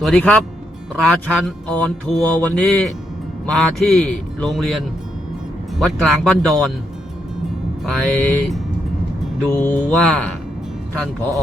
สวัสดีครับ ราชันออนทัวร์วันนี้มาที่โรงเรียนวัดกลางบ้านดอน ไปดูว่าท่านผออ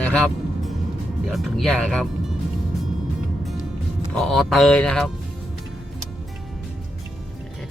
นะครับ เดี๋ยวถึงแยกครับผออเตยนะครับ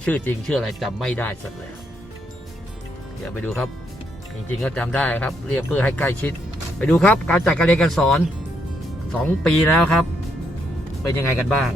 ชื่อจริงชื่ออะไรจำไม่ได้สักแล้วเดี๋ยวไปดูครับ จริงๆก็จำได้ครับ เรียกเพื่อให้ใกล้ชิด ไปดูครับ การจัดการเรียนการสอน สองปีแล้วครับ เป็นยังไงกันบ้าง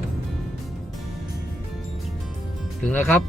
ถึงแล้วครับ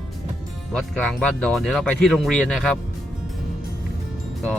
วัดกลางบ้านดอน เดี๋ยวเราไปที่โรงเรียนนะครับ ก็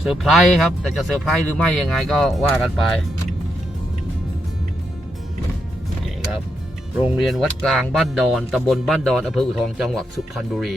เซอร์ไพรส์ครับ แต่จะเซอร์ไพรส์หรือไม่ยังไงก็ว่ากันไปนี่ครับ โรงเรียนวัดกลางบ้านดอนตำบลบ้านดอนอำเภออู่ทองจังหวัดสุพรรณบุรี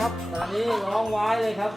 ครับตอนนี้ร้องไว้เลยครับ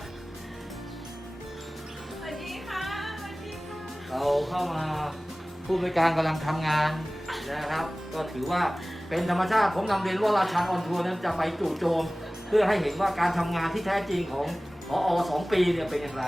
สวัสดีค่ะสวัสดีค่ะเราเข้ามาผู้บริการกำลังทำงานนะครับ ก็ถือว่าเป็นธรรมชาติผมนำเรียนว่าราชาออนทัวร์นั้นจะไปจู่โจม เพื่อให้เห็นว่าการทำงานที่แท้จริงของพออสองปีเนี่ยเป็นอย่างไร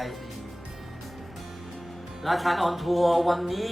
ราชาออนทัวร์วันนี้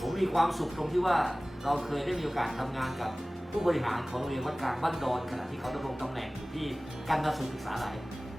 ผมมีความสุขตรงที่ว่าเราเคยได้มีโอกาสทำงานกับ ผู้บริหารของโรงเรียนวัดกลางบ้านดอนขณะที่เขาดำรงตำแหน่งอยู่ที่กันนสุศึกษาไหล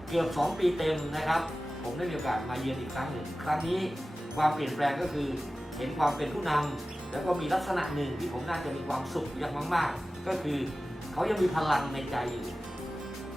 เกือบ 2 ปีเต็มนะครับ ผมได้มีโอกาสมาเยือนอีกครั้งหนึ่ง ครั้งนี้ความเปลี่ยนแปลงก็คือเห็นความเป็นผู้นำแล้วก็มีลักษณะหนึ่งที่ผมน่าจะมีความสุขอย่างมากๆ ก็คือเขายังมีพลังในใจอยู่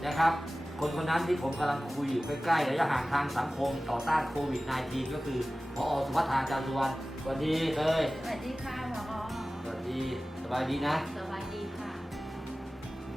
นะครับคนคนนั้นที่ผมกำลังคุยอยู่ใกล้ๆระยะห่างทางสังคมต่อต้านโควิด -19 ก็คือพอสุวัฒนาจารย์สุวรรณสวัสดีเลยสวัสดีค่ะหมอสวัสดีสบายดีนะสวัสดีค่ะ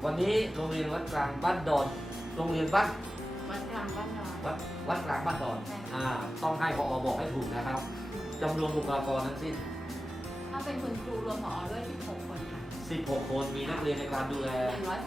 วันนี้โรงเรียนวัดกลางบ้านดอน โรงเรียนบ้านวัดกลางบ้านนอน วัดวัดกลางบ้านดอนใช่ค่ะอ่าต้องให้พอบอกให้ถูกนะครับจำนวนบุคลากรทั้งสิ้น ถ้าเป็นคุณครูรวมหมอด้วย 16 คนค่ะ 16 คนมีนักเรียนในการดูแล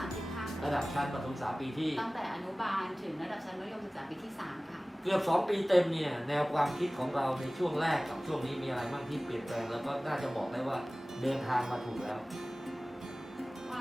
135 ระดับชั้นประถมศึกษาปีที่ ตั้งแต่อนุบาลถึงระดับชั้นมัธยมศึกษาปีที่ 3 ค่ะ เกือบ 2 ปีเต็มเนี่ยแนวความคิดของเราในช่วงแรกกับช่วงนี้มีอะไรบ้างที่เปลี่ยนแปลง แล้วก็น่าจะบอกได้ว่าเดินทางมาถูกแล้ว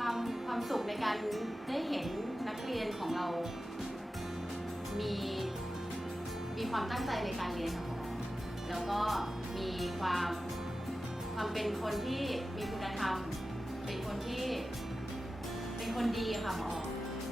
ความความสุขในการได้เห็นนักเรียนของเรา มีมีความตั้งใจในการเรียนของเราแล้วก็มีความความเป็นคนที่มีคุณธรรม เป็นคนที่เป็นคนดีค่ะหมอ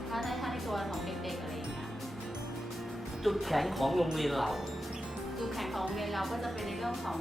ถ้าได้ถ้าในตัวของเด็กๆอะไรอย่างเงี้ยจุดแข็งของโรงเรียนเรา จุดแข็งของโรงเรียนเราก็จะเป็นในเรื่องของ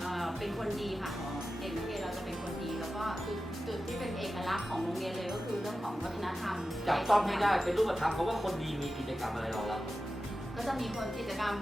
เอ่อเป็นคนดีค่ะหมอเด็กนักเรียนเราจะเป็นคนดี แล้วก็จุดจุดที่เป็นเอกลักษณ์ของโรงเรียนเลยก็คือเรื่องของวัฒนธรรมจับต้องให้ได้เป็นรูปธรรมเพราะว่าคนดีมีกิจกรรมอะไรเราแล้วก็จะมีคนกิจกรรม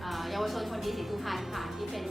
เอ่อเยาวชนคนดีศรีสุพรรณค่ะที่เป็น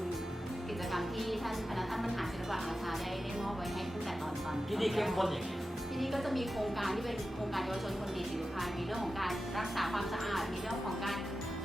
กิจกรรมที่ท่านคณะท่านบรรหารศิลปะอาชาได้ได้มอบไว้ให้ตั้งแต่ตอนตอนที่นี่เข้มข้นอย่างนี้ที่นี่ก็จะมีโครงการที่เป็นโครงการเยาวชนคนดีศรีสุพรรณมีเรื่องของการรักษาความสะอาด มีเรื่องของการ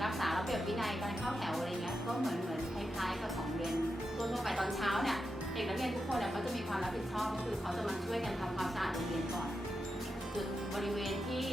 รักษาระเบียบวินัยการเข้าแถวอะไรเงี้ยก็เหมือนเหมือนคล้ายๆกับของเรียนทั่วๆไปตอนเช้าเนี่ยเด็กนักเรียนทุกคนเนี่ยเขาจะมีความรับผิดชอบก็คือเขาจะมาช่วยกันทำความสะอาดโรงเรียนก่อน จุดบริเวณที่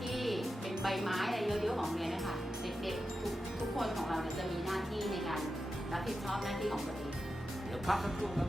ที่เป็นใบไม้อะไรเยอะๆของโรงเรียนนะคะเด็กๆทุกทุกคนของเราเนี่ยจะมีหน้าที่ในการรับผิดชอบหน้าที่ของตัวเองเดี๋ยวพักสักครู่ครับ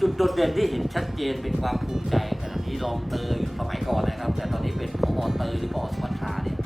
จุดโดดเด่นที่เห็นชัดเจนเป็นความภูมิใจขณะนี้รองเตยสมัยก่อนนะครับ แต่ตอนนี้เป็นพอเตยหรือพอสวัสดิ์เนี่ย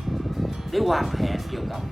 ได้วางแผนเกี่ยวกับ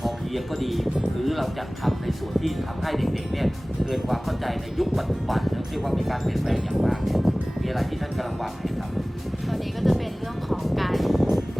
พอเพียงก็ดี หรือเราจะทำในส่วนที่ทำให้เด็กๆเนี่ยเกิดความเข้าใจในยุคปัจจุบันนะเรียกว่ามีการเปลี่ยนแปลงอย่างมากเนี่ยมีอะไรที่ท่านกำลังวางแผนทำตอนนี้ก็จะเป็นเรื่องของการ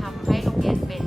ทำให้โรงเรียนเป็น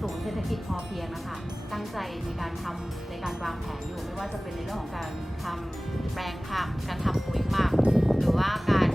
ศูนย์เศรษฐกิจพอเพียงนะคะตั้งใจในการทำในการวางแผนอยู่ ไม่ว่าจะเป็นในเรื่องของการทำแปลงผักการทำปุ๋ยหมักหรือว่าการ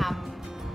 ท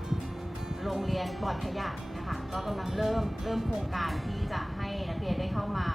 ำโรงเรียนปลอดขยะนะคะ ก็กำลังเริ่มเริ่มโครงการที่จะให้นักเรียนได้เข้ามา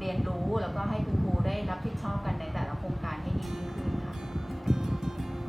เรียนรู้แล้วก็ให้คุณครูได้รับผิดชอบกันในแต่ละโครงการให้ดียิ่งขึ้นค่ะ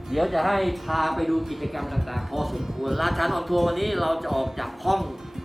เดี๋ยวจะให้พาไปดูกิจกรรมต่างๆ พอสมควรราชานออนทัวร์วันนี้เราจะออกจากห้อง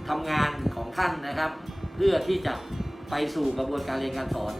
ทำงานของท่านนะครับ เพื่อที่จะไปสู่กระบวนการเรียนการสอน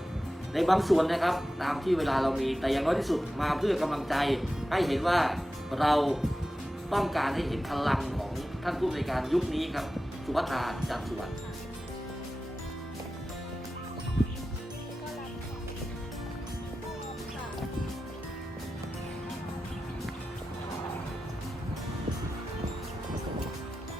ในบางส่วนนะครับ ตามที่เวลาเรามีแต่อย่างน้อยที่สุดมาเพื่อกำลังใจ ให้เห็นว่าเราต้องการให้เห็นพลังของท่านผู้ในการยุคนี้ครับ สุวัฒนาจันทร์สุวรรณ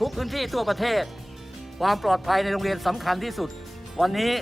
ทุกพื้นที่ทั่วประเทศ ความปลอดภัยในโรงเรียนสำคัญที่สุด วันนี้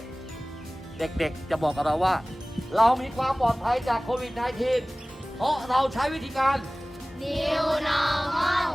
เด็กๆจะบอกกับเราว่า เรามีความปลอดภัยจากโควิด -19 เพราะเราใช้วิธีการ New Normal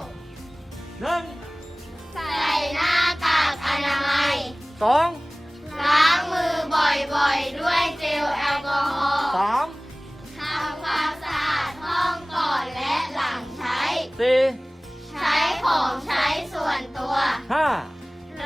5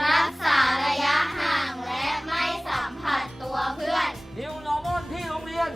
รักษาระยะห่างและไม่สัมผัสตัวเพื่อน New Normal ที่โรงเรียน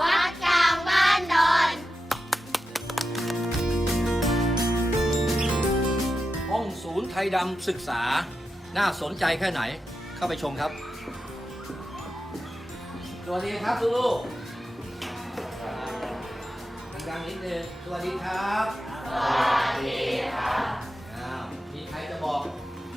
วัดกลางบ้านดอน ห้องศูนย์ไทยดำศึกษา น่าสนใจแค่ไหน เข้าไปชมครับ สวัสดีครับลูกๆดังๆนิดนึงสวัสดีครับ สวัสดีครับ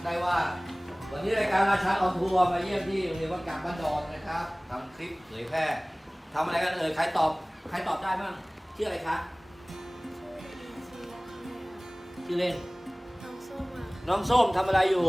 ได้ว่า วันนี้รายการราชาออนทัวร์มาเยี่ยมที่โรงเรียนวัดกลางบ้านดอนนะครับทำคลิปเผยแพร่ทำอะไรกันเอ่ยใครตอบใครตอบได้บ้างชื่ออะไรคะชื่อเล่นน้องส้มอะน้องส้มทำอะไรอยู่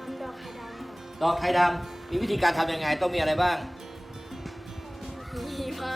ทำดอกไข่ดำค่ะดอกไข่ดำมีวิธีการทำยังไงต้องมีอะไรบ้าง มีผ้า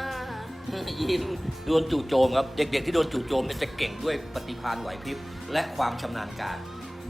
ยิ้มโดนจู่โจมครับ เด็กๆที่โดนจู่โจมเนี่ยจะเก่งด้วยปฏิภาณไหวพริบ และความชำนาญการ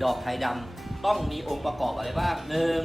ดอกไข่ดำต้องมีองค์ประกอบอะไรบ้างหนึ่ง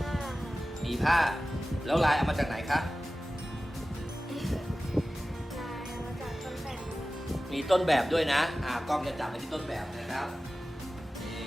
ผ้าค่ะมีผ้า แล้วลายเอามาจากไหนคะลายเอามาจากต้นแบบมีต้นแบบด้วยนะ อ่ากล้องจะจับไปที่ต้นแบบนะครับนี่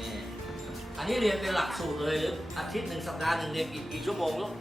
อันนี้เรียนเป็นหลักสูตรเลยหรืออาทิตย์หนึ่งสัปดาห์หนึ่งเรียนกี่กี่ชั่วโมงลูก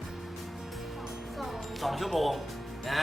สองสองชั่วโมงนะ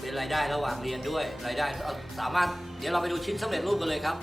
เป็นรายได้ระหว่างเรียนด้วยรายได้เอาสามารถเดี๋ยวเราไปดูชิ้นสำเร็จรูปกันเลยครับ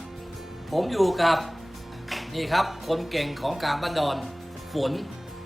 ผมอยู่กับ นี่ครับ คนเก่งของการบ้านดอน ฝน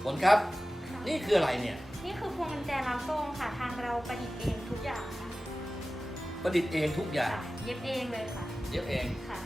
ฝนครับนี่คืออะไรเนี่ย นี่คือพวงกุญแจลำโซ่งค่ะ ทางเราประดิษฐ์เองทุกอย่างค่ะประดิษฐ์เองทุกอย่าง ค่ะ เย็บเองเลยค่ะ เย็บเอง ค่ะ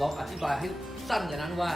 ลองอธิบายให้สั้นกว่านั้นว่า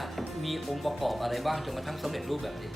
มีองค์ประกอบอะไรบ้างจนกระทั่งสำเร็จรูปแบบนี้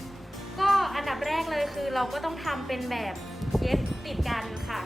ก็อันดับแรกเลยคือเราก็ต้องทำเป็นแบบเย็บติดกันค่ะ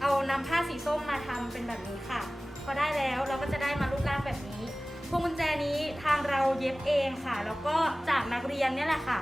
เอานำผ้าสีส้มมาทำเป็นแบบนี้ค่ะ พอได้แล้วเราก็จะได้มารูปร่างแบบนี้ พวงกุญแจนี้ทางเราเย็บเองค่ะ แล้วก็จากนักเรียนเนี่ยแหละค่ะ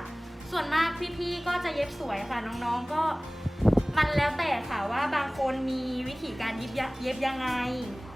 ส่วนมากพี่ๆก็จะเย็บสวยค่ะน้องๆก็มันแล้วแต่ค่ะว่าบางคนมีวิธีการเย็บยะเย็บยังไง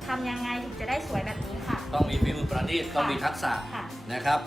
ทำยังไงถึงจะได้สวยแบบนี้ค่ะ ต้องมีฝีมือประณีตต้องมีทักษะค่ะ นะครับ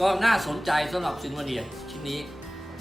ก็น่าสนใจสำหรับซินวาเนียชิ้นนี้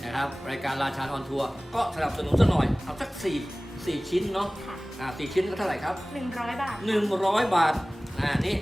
นะครับรายการราชาออนทัวร์ก็สนับสนุนสักหน่อยเอาสักสี่สี่ชิ้นเนาะค่ะ อ่าสี่ชิ้นก็เท่าไหร่ครับ 100 บาท 100 บาทอ่านี่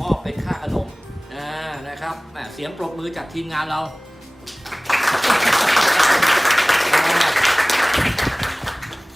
มอบเป็นค่าขนมอ่านะครับแหมเสียงปรบมือจากทีมงานเรา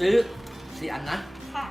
ซื้อสี่อันนะค่ะ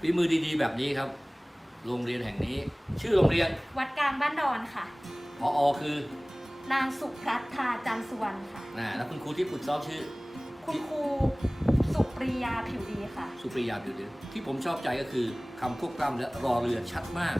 ฝีมือดีๆแบบนี้ครับ โรงเรียนแห่งนี้ ชื่อโรงเรียน วัดกลางบ้านดอนค่ะพออคือ นางสุพัฒธาจันทร์สุวรรณค่ะ นะแล้วคุณครูที่ฝึกซ้อมชื่อ คุณครูสุ ปรียาผิวดีค่ะ สุปริยาบิวเดนที่ผมชอบใจก็คือคำควบกล้ำและรอเรือชัดมาก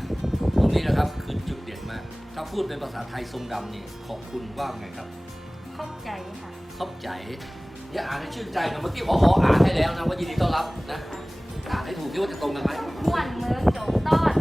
ตรงนี้นะครับคือจุดเด่นมาก ถ้าพูดเป็นภาษาไทยทรงดำเนี่ยขอบคุณว่าไงครับเข้าใจค่ะ ขอบใจอย่าอ่านให้ชื่นใจหนะเมื่อกี้พออ่านให้แล้วนะว่ายินดีต้อนรับนะอ่านให้ถูกที่ว่าจะตรงกันไหมม่วนเมืองโจงต้อน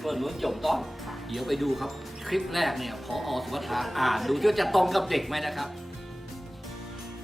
เปิดหนุนจมต้อนค่ะ เดี๋ยวไปดูครับ คลิปแรกเนี่ยพออสุวัฒนาอ่านดูที่ว่าจะตรงกับเด็กไหมนะครับ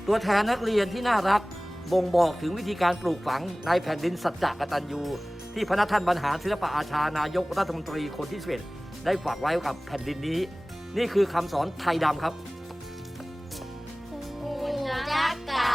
ตัวแทนนักเรียนที่น่ารัก บ่งบอกถึงวิธีการปลูกฝังในแผ่นดินสัจจะกตัญญู ที่พระท่านบรรหารศิลปะอาชานายกรัฐมนตรีคนที่11ได้ฝากไว้กับแผ่นดินนี้ นี่คือคำสอนไทยดำครับหูจักกะ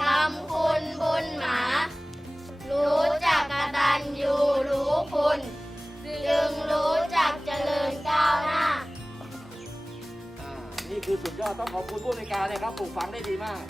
ทำคุณบุญหมา รู้จักกตัญญูรู้คุณ จึงรู้จักเจริญก้าวหน้าอ่านี่คือสุดยอดต้องขอบคุณผู้ในวยการนะครับปลูกฝังได้ดีมาก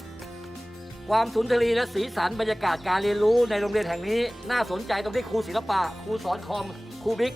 ความสุนทรีและสีสันบรรยากาศการเรียนรู้ในโรงเรียนแห่งนี้ น่าสนใจตรงที่ครูศิลปะครูสอนคอมครูบิ๊ก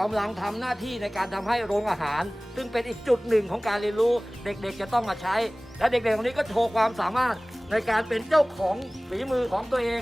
กำลังทำหน้าที่ในการทำให้โรงอาหาร ซึ่งเป็นอีกจุดหนึ่งของการเรียนรู้เด็กๆจะต้องมาใช้ และเด็กๆตรงนี้ก็โชว์ความสามารถในการเป็นเจ้าของฝีมือของตัวเอง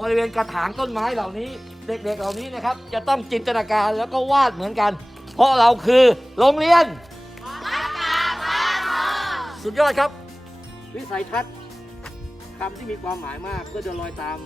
บริเวณกระถางต้นไม้เหล่านี้ เด็กๆเหล่านี้นะครับ จะต้องจินตนาการแล้วก็วาดเหมือนกัน เพราะเราคือโรงเรียน สุดยอดครับ วิสัยทัศน์ คำที่มีความหมายมากเพื่อเดินรอยตาม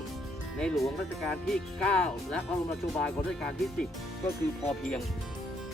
ในหลวงรัชกาลที่ 9 และพระบรมราชบายของรัชกาลที่ 10 ก็คือพอเพียง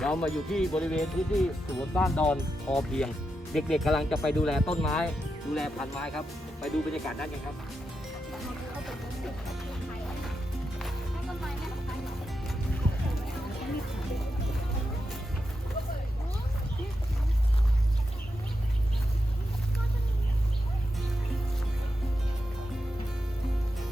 เรามาอยู่ที่บริเวณพื้นที่สวนบ้านดอนพอเพียง เด็กๆกำลังจะไปดูแลต้นไม้ ดูแลพันไม้ครับ ไปดูบรรยากาศด้านกันครับ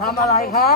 ทำอะไรคะ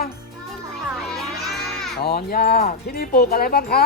ตอนหญ้าที่นี่ปลูกอะไรบ้างคะ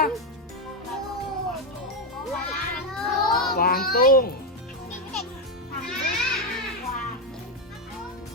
กวางตุ้ง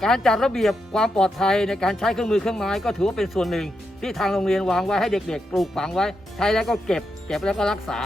การจัดระเบียบความปลอดภัยในการใช้เครื่องมือเครื่องไม้ก็ถือว่าเป็นส่วนหนึ่ง ที่ทางโรงเรียนวางไว้ให้เด็กๆ ปลูกฝังไว้ ใช้แล้วก็เก็บ เก็บแล้วก็รักษา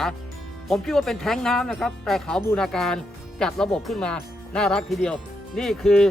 ผมคิดว่าเป็นแท้งน้ำนะครับ แต่เขาบูรณาการจัดระบบขึ้นมา น่ารักทีเดียว นี่คือ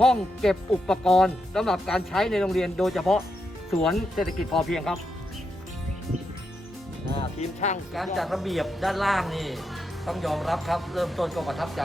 ห้องเก็บอุปกรณ์สำหรับการใช้ในโรงเรียนโดยเฉพาะสวนเศรษฐกิจพอเพียงครับทีมช่างการจัดระเบียบด้านล่างนี่ต้องยอมรับครับ เริ่มต้นก็ประทับใจ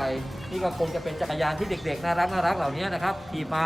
นี่ก็คงจะเป็นจักรยานที่เด็กๆน่ารักน่ารักเหล่านี้นะครับขี่มา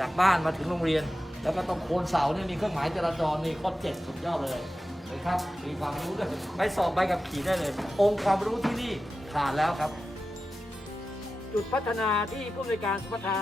จากบ้านมาถึงโรงเรียน แล้วก็ต้องโคนเสาเนี่ยมีเครื่องหมายจราจรนี่ข้อเจ็ดสุดยอดเลยเลยครับมีความรู้ด้วยไปสอบใบขับขี่ได้เลย องค์ความรู้ที่นี่ผ่านแล้วครับ จุดพัฒนาที่ผู้อำนการสมทา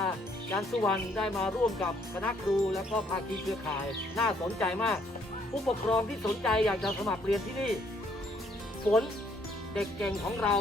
การสุวรรณได้มาร่วมกับคณะครู และก็ภาคีเครือข่าย น่าสนใจมาก ผู้ปกครองที่สนใจอยากจะสมัครเรียนที่นี่ ฝนเด็กเก่งของเรา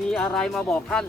มีอะไรมาบอกท่าน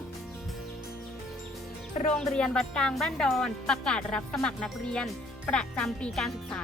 โรงเรียนวัดกลางบ้านดอนประกาศรับสมัครนักเรียน ประจำปีการศึกษา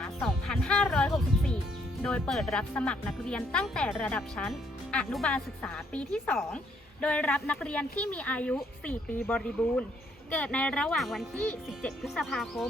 2564 โดยเปิดรับสมัครนักเรียนตั้งแต่ระดับชั้น อนุบาลศึกษาปีที่ 2 โดยรับนักเรียนที่มีอายุ 4 ปีบริบูรณ์ เกิดในระหว่างวันที่ 17 พฤษภาคม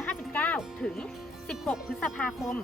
2559 ถึง 16 พฤษภาคม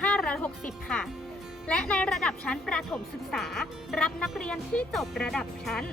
2560 ค่ะ และในระดับชั้นประถมศึกษา รับนักเรียนที่จบระดับชั้น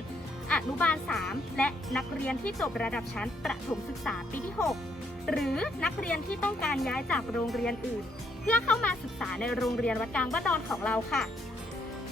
อนุบาล 3 และนักเรียนที่จบระดับชั้นประถมศึกษาปีที่ 6 หรือนักเรียนที่ต้องการย้ายจากโรงเรียนอื่น เพื่อเข้ามาศึกษาในโรงเรียนวัดกลางบ้านดอนของเราค่ะ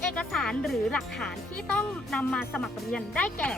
เอกสารหรือหลักฐานที่ต้องนำมาสมัครเรียนได้แก่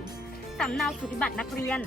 1. สำเนาสุติบัตรนักเรียน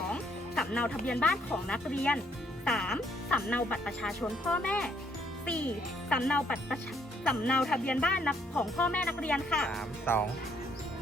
2. สำเนาทะเบียนบ้านของนักเรียน 3. สำเนาบัตรประชาชนพ่อแม่ 4. สำเนาบัตรประชาสำเนาทะเบียนบ้านนักของพ่อแม่นักเรียนค่ะ สามสอง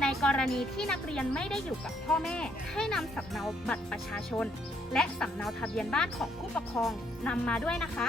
ในกรณีที่นักเรียนไม่ได้อยู่กับพ่อแม่ ให้นำสำเนาบัตรประชาชน และสำเนาทะเบียนบ้านของผู้ปกครองนำมาด้วยนะคะ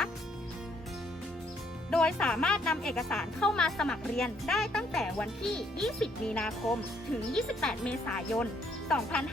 โดยสามารถนำเอกสารเข้ามาสมัครเรียนได้ตั้งแต่วันที่ 20 มีนาคม ถึง 28 เมษายน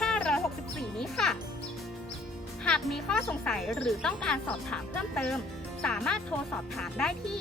2564 นี้ค่ะ หากมีข้อสงสัยหรือต้องการสอบถามเพิ่มเติม สามารถโทรสอบถามได้ที่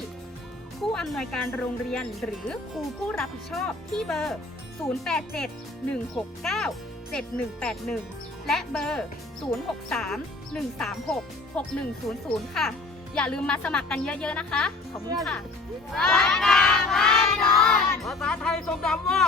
ผู้อำนวยการโรงเรียนหรือครูผู้รับผิดชอบที่เบอร์ 087-169-7181 และเบอร์ 063-136-6100 ค่ะ อย่าลืมมาสมัครกันเยอะๆนะคะ ขอบคุณค่ะวัดกลางบ้านอนภาษาไทยทรงดำว่า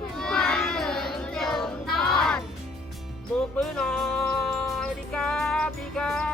ควรถึงจุ่มนอนบุกมือหน่อยดีครับดีครับ